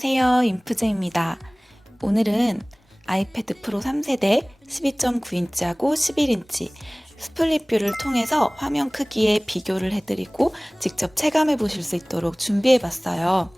안녕하세요. 인프제입니다. 오늘은 아이패드 프로 3세대 12.9인치하고 11인치 스플릿 뷰를 통해서 화면 크기의 비교를 해드리고 직접 체감해 보실 수 있도록 준비해 봤어요.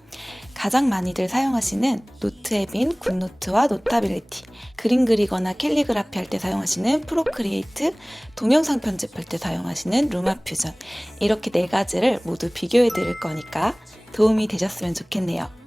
가장 많이들 사용하시는 노트 앱인 굿노트와 노타빌리티, 그림 그리거나 캘리그라피 할 때 사용하시는 프로크리에이트, 동영상 편집할 때 사용하시는 루마 퓨전 이렇게 네 가지를 모두 비교해 드릴 거니까 도움이 되셨으면 좋겠네요.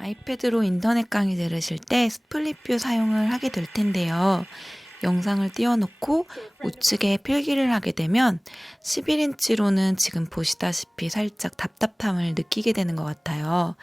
아이패드로 인터넷 강의 들으실 때 스플릿뷰 사용을 하게 될 텐데요. 영상을 띄워놓고 우측에 필기를 하게 되면 11인치로는 지금 보시다시피 살짝 답답함을 느끼게 되는 것 같아요.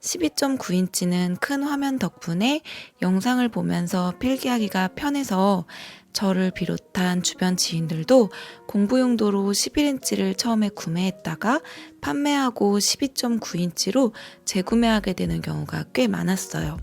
12.9인치는 큰 화면 덕분에 영상을 보면서 필기하기가 편해서 저를 비롯한 주변 지인들도 공부 용도로 11인치를 처음에 구매했다가 판매하고 12.9인치로 재구매하게 되는 경우가 꽤 많았어요.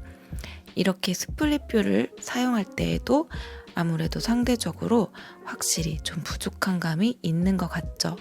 이렇게 스플릿뷰를 사용할 때에도 아무래도 상대적으로 확실히 좀 부족한 감이 있는 것 같죠.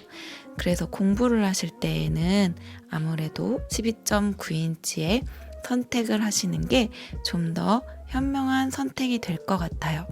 그래서 공부를 하실 때에는 아무래도 12.9인치의 선택을 하시는 게 좀 더 현명한 선택이 될 것 같아요.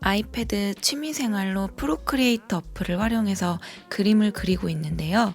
아이패드 취미생활로 프로크리에이터 어플을 활용해서 그림을 그리고 있는데요.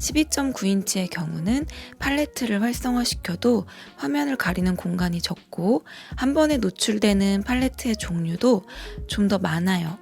12.9인치의 경우는 팔레트를 활성화시켜도 화면을 가리는 공간이 적고 한 번에 노출되는 팔레트의 종류도 좀 더 많아요.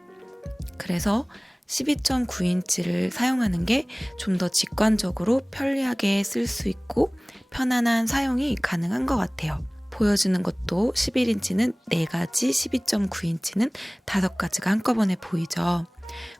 그래서 12.9인치를 사용하는 게 좀 더 직관적으로 편리하게 쓸 수 있고 편안한 사용이 가능한 것 같아요. 보여주는 것도 11인치는 4가지, 12.9인치는 5가지가 한꺼번에 보이죠.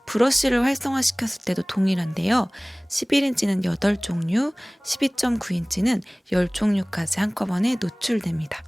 브러쉬를 활성화시켰을 때도 동일한데요. 11인치는 8종류, 12.9인치는 10종류까지 한꺼번에 노출됩니다.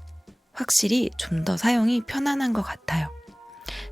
확실히 좀 더 사용이 편안한 것 같아요.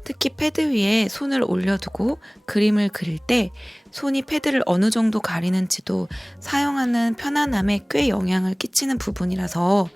특히 패드 위에 손을 올려두고 그림을 그릴 때 손이 패드를 어느 정도 가리는지도 사용하는 편안함에 꽤 영향을 끼치는 부분이라서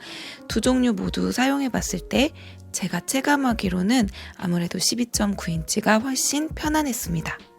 두 종류 모두 사용해 봤을 때 제가 체감하기로는 아무래도 12.9인치가 훨씬 편안했습니다.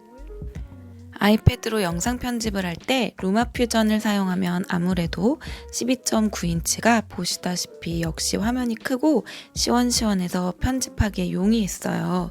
아이패드로 영상 편집을 할 때 루마 퓨전을 사용하면 아무래도 12.9인치가 보시다시피 역시 화면이 크고 시원시원해서 편집하기에 용이했어요.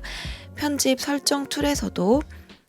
편집 설정 툴에서도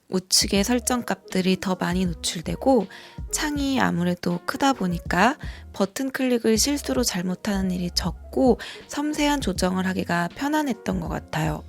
우측의 설정 값들이 더 많이 노출되고 창이 아무래도 크다 보니까 버튼 클릭을 실수로 잘못하는 일이 적고 섬세한 조정을 하기가 편안했던 것 같아요.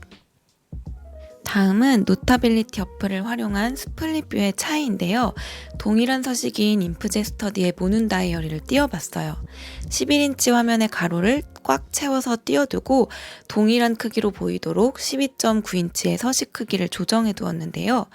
다음은 노타빌리티 어플을 활용한 스플릿뷰의 차이인데요. 동일한 서식인 인프제 스터디의 모눈 다이어리를 띄워봤어요. 11인치 화면의 가로를 꽉 채워서 띄워두고 동일한 크기로 보이도록 12.9인치의 서식 크기를 조정해 두었는데요.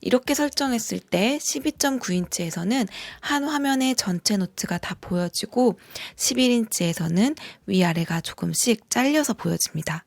이렇게 설정했을 때 12.9인치에서는 한 화면의 전체 노트가 다 보여지고 11인치에서는 위아래가 조금씩 잘려서 보여집니다.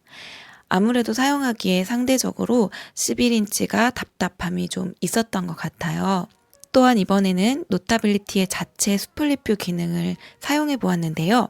아무래도 사용하기에 상대적으로 11인치가 답답함이 좀 있었던 것 같아요. 또한 이번에는 노타빌리티의 자체 스플릿뷰 기능을 사용해 보았는데요.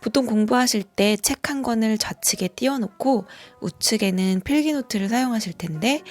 보통 공부하실 때 책 한 권을 좌측에 띄워놓고 우측에는 필기노트를 사용하실 텐데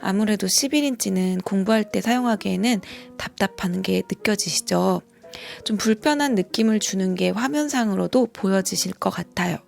아무래도 11인치는 공부할 때 사용하기에는 답답한 게 느껴지시죠? 좀 불편한 느낌을 주는 게 화면상으로도 보여지실 것 같아요.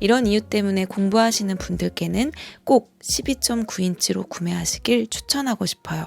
이런 이유 때문에 공부하시는 분들께는 꼭 12.9인치로 구매하시길 추천하고 싶어요.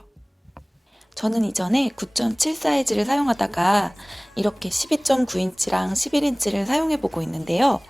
저는 이전에 9.7 사이즈를 사용하다가 이렇게 12.9인치랑 11인치를 사용해 보고 있는데요.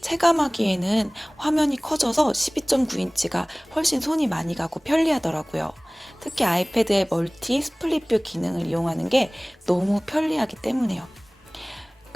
체감하기에는 화면이 커져서 12.9인치가 훨씬 손이 많이 가고 편리하더라고요. 특히 아이패드의 멀티 스플릿뷰 기능을 이용하는 게 너무 편리하기 때문에요.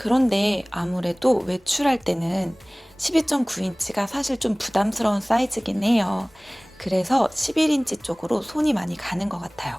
그런데 아무래도 외출할 때는 12.9인치가 사실 좀 부담스러운 사이즈긴 해요. 그래서 11인치 쪽으로 손이 많이 가는 것 같아요.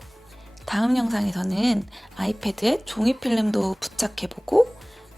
다음 영상에서는 아이패드에 종이 필름도 부착해보고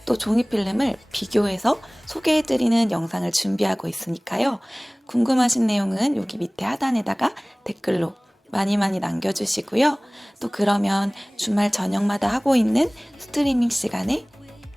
또 종이 필름을 비교해서 소개해드리는 영상을 준비하고 있으니까요. 궁금하신 내용은 여기 밑에 하단에다가 댓글로 많이 많이 남겨주시고요. 또 그러면 주말 저녁마다 하고 있는 스트리밍 시간에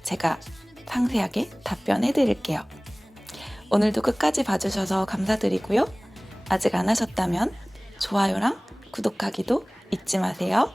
제가 상세하게 답변해 드릴게요. 오늘도 끝까지 봐주셔서 감사드리고요. 아직 안 하셨다면 좋아요랑 구독하기도 잊지 마세요.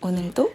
오늘도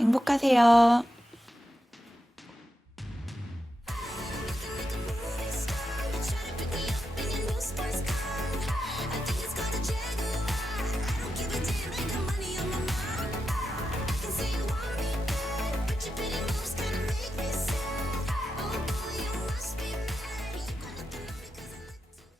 행복하세요.